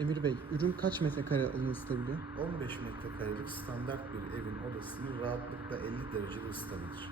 Emir Bey, ürün kaç metrekare alanı ısıtabiliyor? 15 metrekarelik standart bir evin odasını rahatlıkla 50 derecede ısıtabilir.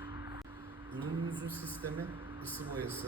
Ürünümüzün sistemi ısı boyası,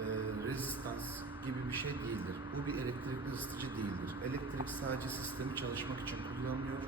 e, rezistans gibi bir şey değildir. Bu bir elektrikli ısıtıcı değildir. Elektrik sadece sistemi çalışmak için kullanılıyor.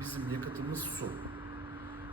Bizim yakıtımız su.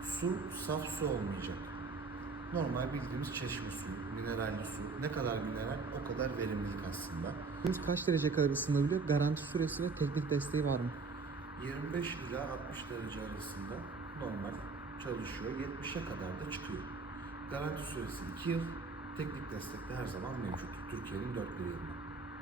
Su saf su olmayacak. Normal bildiğimiz çeşme suyu, mineralli su. Ne kadar mineral o kadar verimlilik aslında. Ürünümüz kaç derece kadar ısınabiliyor? Garanti süresi ve teknik desteği var mı? 25 ila 60 derece arasında normal çalışıyor. 70'e kadar da çıkıyor. Garanti süresi 2 yıl. Teknik destek de her zaman mevcut. Türkiye'nin dört bir yerinde.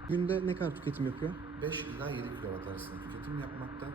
Günde ne kadar tüketim yapıyor? 5 ila 7 kW arasında tüketim yapmakta.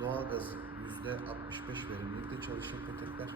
Doğalgaz %65 verimlilikle çalışan petekler.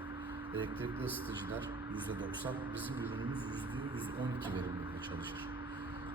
Elektrikli ısıtıcılar %90. Bizim ürünümüz %112 verimlilikle çalışır.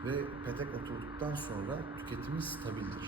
Ve petek oturduktan sonra tüketimi stabildir.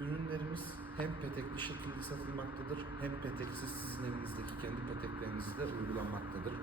Ürünlerimiz hem petekli şekilde satılmaktadır hem peteksiz sizin evinizdeki kendi peteklerinizde de uygulanmaktadır.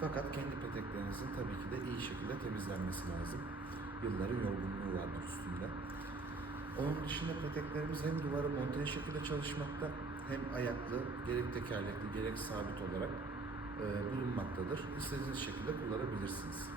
Fakat kendi peteklerinizin tabii ki de iyi şekilde temizlenmesi lazım. Yılların yorgunluğu vardır üstünde. Onun dışında peteklerimiz hem duvara monteli şekilde çalışmakta hem ayaklı, gerek tekerlekli, gerek sabit olarak bulunmaktadır. İstediğiniz şekilde kullanabilirsiniz.